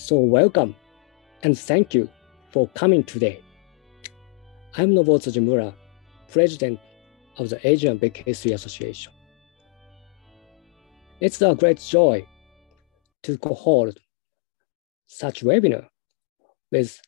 So welcome and thank you for coming today. I'm Nobuo Tsujimura, President of the Asian Big History Association. It's a great joy to co-hold such webinar with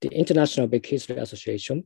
the International Big History Association.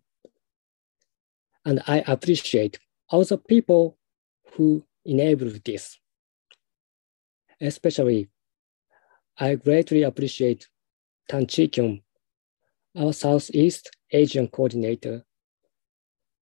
And I appreciate all the people who enabled this. Especially, I greatly appreciate Tan Chi Kyung, our Southeast Asian coordinator,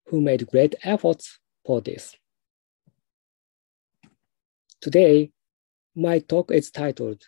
who made great efforts for this. Today, my talk is titled,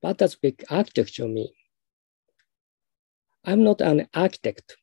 What Does Big Architecture Mean? I'm not an architect,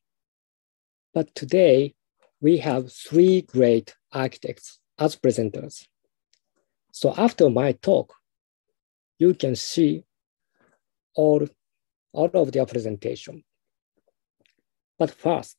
but today we have three great architects as presenters. So after my talk, you can see all, all of their presentation. But first,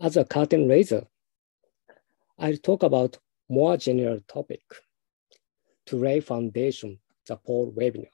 as a curtain raiser, I'll talk about more general topic to lay foundation the whole webinar.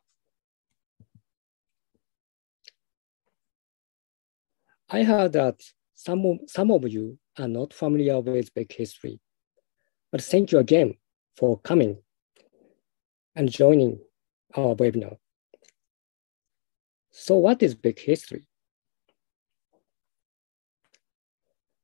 I heard that some of, some of you are not familiar with Big history, but thank you again for coming and joining our webinar. So what is Big history?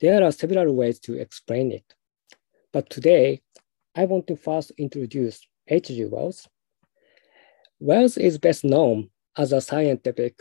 There are several ways to explain it, but today I want to first introduce H.G. Wells. Wells is best known as a scientific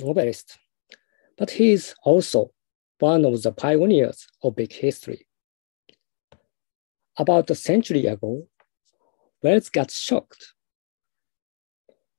novelist but he is also one of the pioneers of big history. About a century ago, Wells got shocked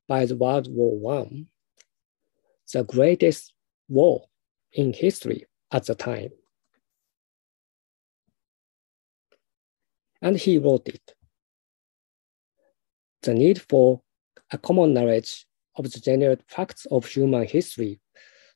by the World War I, the greatest war in history at the time. And he wrote it. The need for a common knowledge of the general facts of human history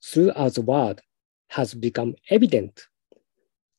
throughout the world has become evident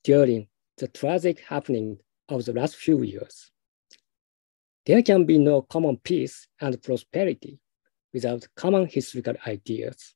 during the tragic happening of the last few years. There can be no common peace and prosperity without common historical ideas.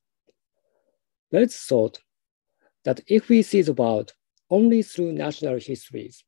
Wells thought that if we see the world only through national histories,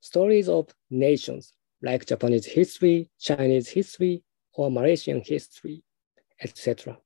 stories of nations like Japanese history, Chinese history, or Malaysian history, etc.,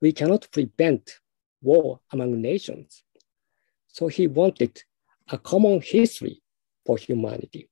we cannot prevent war among nations. So he wanted a common history for humanity.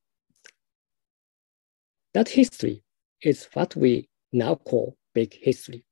That history is what we now call big history.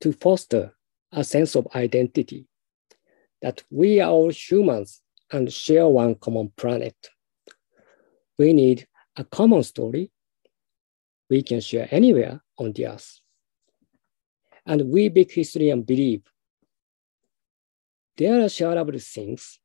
To foster a sense of identity, that we are all humans and share one common planet. We need a common story we can share anywhere on the earth. And we big historians believe there are shareable things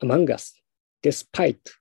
among us, despite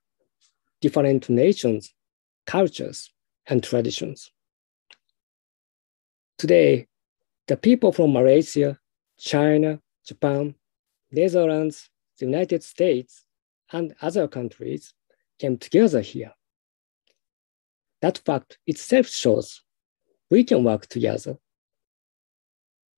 different nations, cultures, and traditions. Today, the people from Malaysia, China, Japan, Netherlands, the United States, and other countries came together here. That fact itself shows we can work together.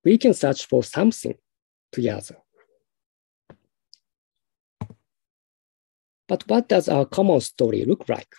We can search for something together. But what does our common story look like?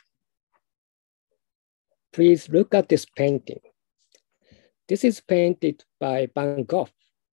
Please look at this painting. This is painted by Van Gogh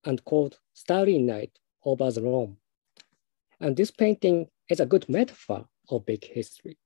and called Starry Night over the Rhone. And this painting is a good metaphor of big history.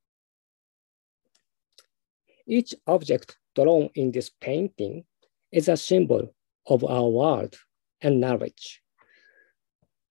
Each object drawn in this painting is a symbol of our world and knowledge.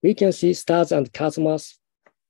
We can see stars and cosmos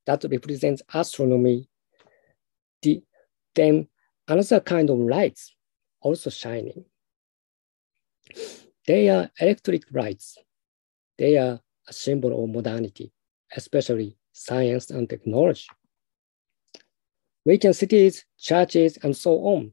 that represents astronomy, the, then another kind of lights also shining. They are electric lights. They are a symbol of modernity, especially science and technology. We can cities, churches, and so on.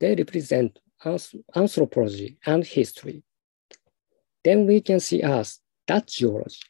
They represent anthropology and history. Then we can see us, that geology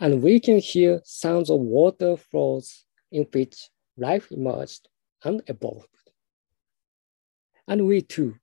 and we can hear sounds of water flows in which life emerged and evolved. And we too,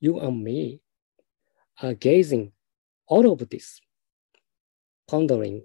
you and me, are gazing all of this, pondering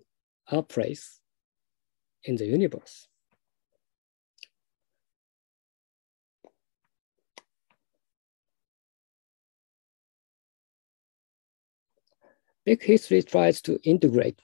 our place in the universe. Big history tries to integrate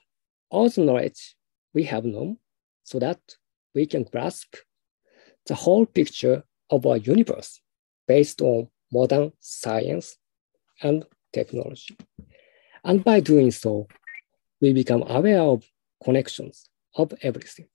all the knowledge we have known so that we can grasp the whole picture of our universe based on modern science and technology. And by doing so, we become aware of connections of everything.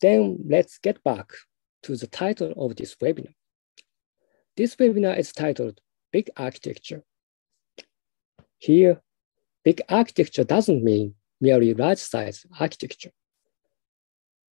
Then let's get back to the title of this webinar. This webinar is titled Big Architecture. Here, big architecture doesn't mean merely large size architecture.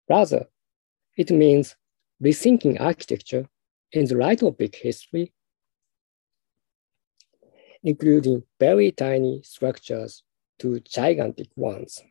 Rather, it means rethinking architecture in the light of big history, including very tiny structures to gigantic ones.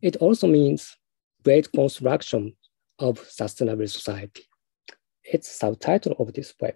It also means great construction of sustainable society. It's subtitle of this web.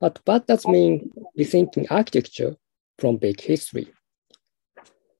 But what does mean rethinking architecture from big history?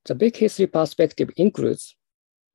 The big history perspective includes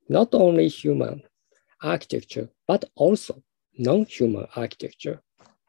not only human architecture, but also non-human architecture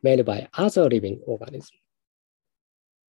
made by other living organisms.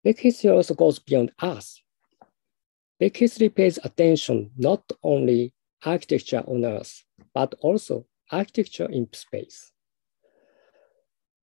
Big history also goes beyond us. Big history pays attention not only architecture on Earth, but also architecture in space.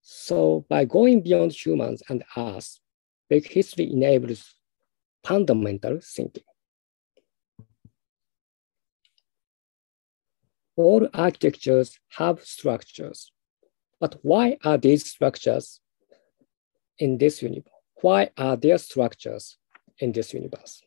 So by going beyond humans and us, big history enables fundamental thinking. All architectures have structures, but why are these structures in this universe? Why are there structures in this universe?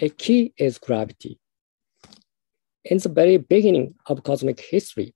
A key is gravity. In the very beginning of cosmic history,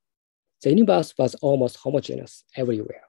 the universe was almost homogeneous everywhere.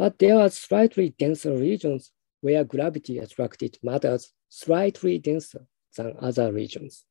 But there are slightly denser regions where gravity attracted matters slightly denser than other regions.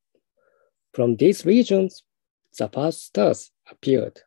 From these regions, the first stars appeared.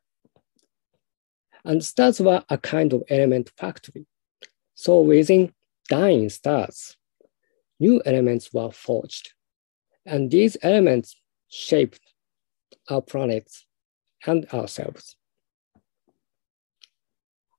And stars were a kind of element factory. So within dying stars, new elements were forged. And these elements shaped our planets and ourselves.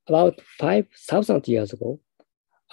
About 5,000 years ago,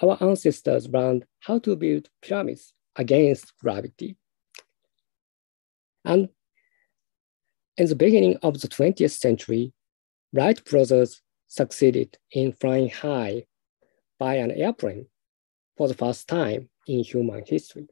our ancestors learned how to build pyramids against gravity. And in the beginning of the 20th century, Wright brothers succeeded in flying high by an airplane for the first time in human history.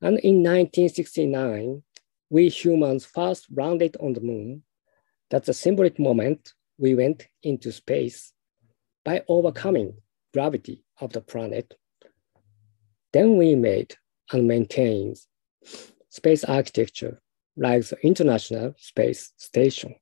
And in 1969, we humans first landed on the moon. That's a symbolic moment we went into space by overcoming gravity of the planet. Then we made and maintained space architecture like the International Space Station.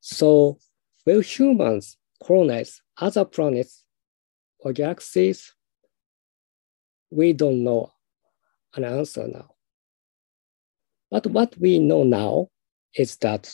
So will humans colonize other planets or galaxies? We don't know an answer now. But what we know now is that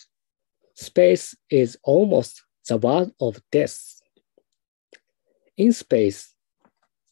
space is almost the world of death. In space,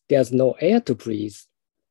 there's no air to breathe.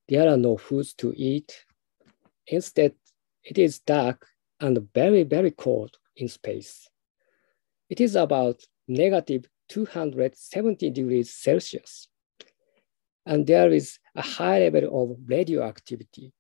There are no foods to eat. Instead, it is dark and very, very cold in space. It is about negative 270 degrees Celsius. And there is a high level of radioactivity.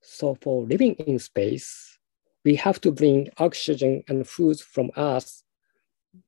So for living in space, we have to bring oxygen and food from Earth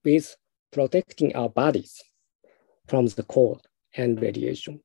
with protecting our bodies from the cold and radiation.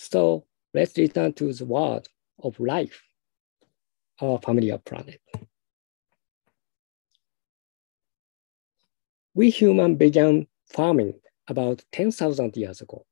So let's return to the world of life, our familiar planet. We human began farming about 10,000 years ago.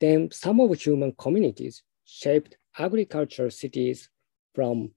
Then some of human communities shaped agricultural cities from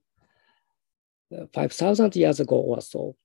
uh, 5,000 years ago or so.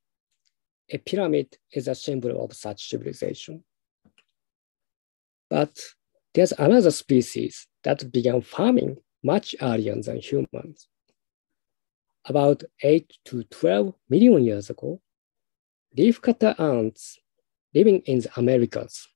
A pyramid is a symbol of such civilization. But there's another species that began farming much earlier than humans. About 8 to 12 million years ago, leafcutter ants living in the Americas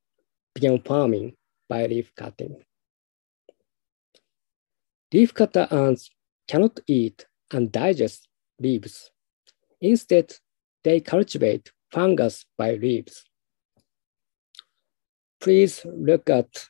began farming by leaf cutting. Leafcutter ants cannot eat and digest leaves. Instead, they cultivate fungus by leaves. Please look at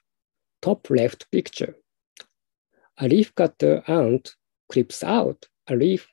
top left picture. A leaf cutter ant clips out a leaf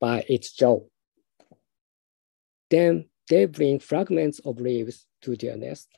by its jaw. Then they bring fragments of leaves to their nest.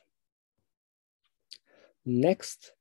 Next,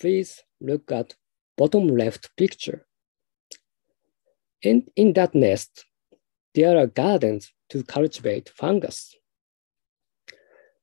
please look at bottom left picture. In, in that nest, there are gardens to cultivate fungus.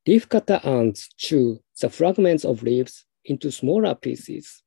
Leaf cutter ants chew the fragments of leaves into smaller pieces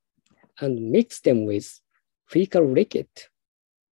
and mix them with fecal liquid,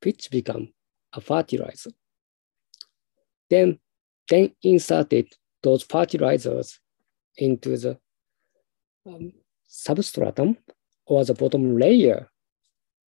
which become a fertilizer. Then, then inserted those fertilizers into the um, substratum or the bottom layer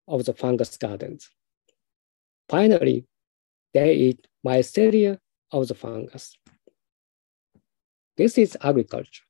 of the fungus gardens. Finally, they eat mycelia of the fungus. This is agriculture,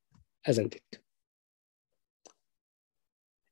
isn't it?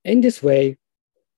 In this way,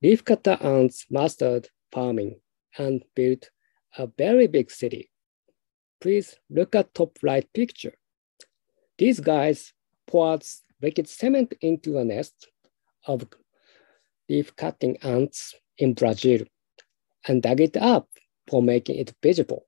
leafcutter ants mastered farming and built a very big city. Please look at top right picture. These guys poured liquid cement into a nest of leaf cutting ants in Brazil and dug it up for making it visible.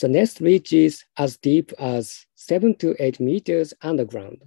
The nest reaches as deep as seven to eight meters underground.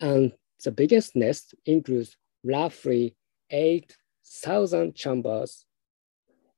And the biggest nest includes roughly 8,000 chambers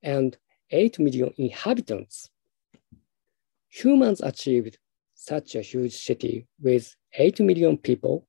and 8 million inhabitants. Humans achieved such a huge city with 8 million people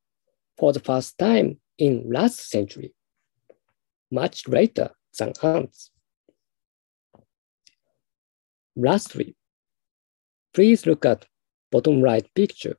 for the first time in last century, much later than ants. Lastly, please look at bottom right picture.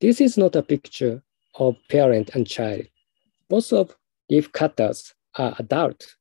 This is not a picture of parent and child. Both of leaf cutters are adult,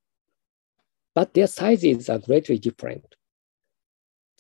but their sizes are greatly different.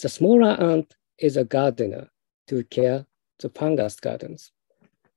The smaller ant is a gardener to care the fungus gardens.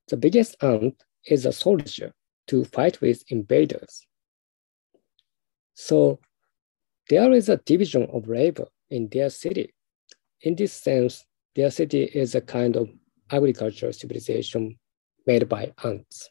The biggest ant is a soldier to fight with invaders. So there is a division of labor in their city. In this sense, their city is a kind of agricultural civilization made by ants.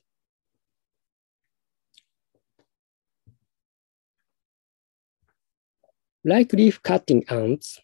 Like leaf cutting ants,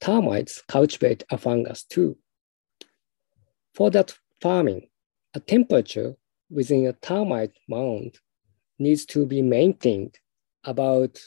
termites cultivate a fungus too. For that farming, a temperature within a termite mound needs to be maintained about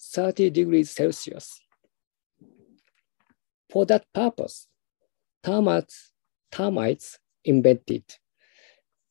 30 degrees Celsius. For that purpose, termites, termites invented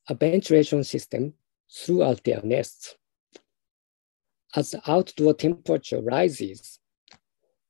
a ventilation system throughout their nests. As the outdoor temperature rises,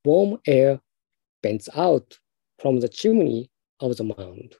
warm air vents out from the chimney of the mound.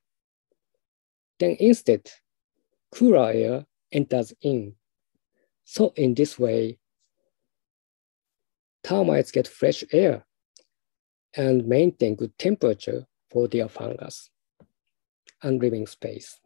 Then instead, cooler air enters in. So in this way, termites get fresh air and maintain good temperature for their fungus and living space.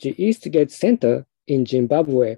The Eastgate Center in Zimbabwe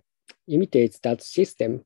imitates that system,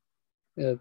uh,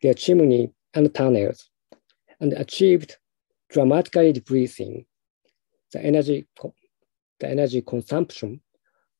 their chimney and tunnels, and achieved dramatically decreasing the energy, the energy consumption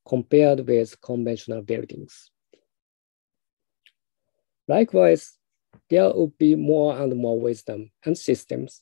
compared with conventional buildings. Likewise, there would be more and more wisdom and systems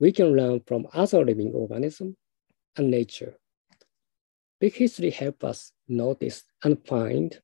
we can learn from other living organisms and nature. Big history helps us notice and find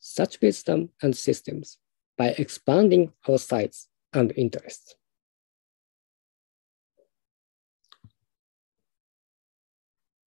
such wisdom and systems by expanding our sights and interests.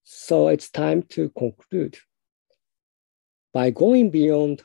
So it's time to conclude. By going beyond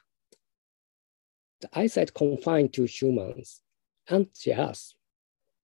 the eyesight confined to humans and jazz,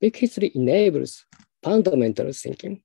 big history enables fundamental thinking.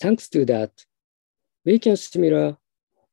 Thanks to that, we can similar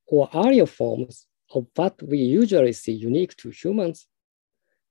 or earlier forms of what we usually see unique to humans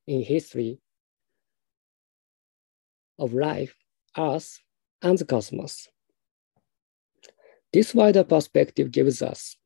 in history of life, Earth, and the cosmos. This wider perspective gives us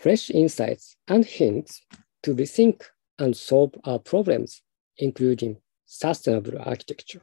fresh insights and hints to rethink and solve our problems, including sustainable architecture.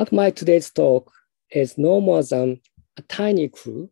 But my today's talk is no more than a tiny clue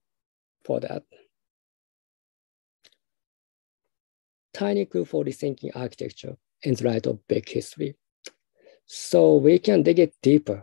for that. Tiny clue for rethinking architecture in the light of big history. So we can dig it deeper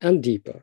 and deeper.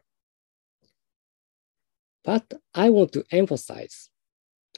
What I want to emphasize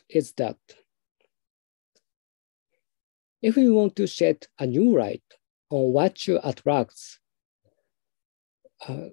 is that if we want to shed a new light on what you attracts, uh,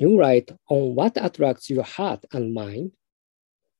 new write on what attracts your heart and mind,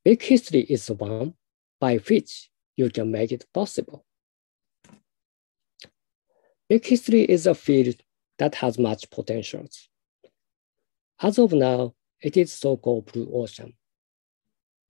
big history is one by which you can make it possible. Big history is a field that has much potential. As of now, it is so-called blue ocean.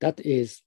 That is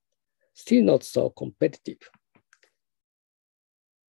still not so competitive.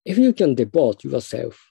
If you can devote yourself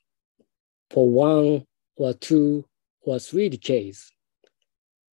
for one or two or three decades,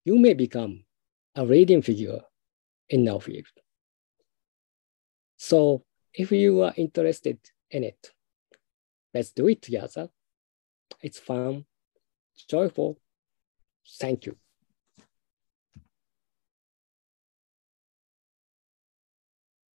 you may become a leading figure in our field. So if you are interested in it, let's do it together. It's fun, joyful. Thank you.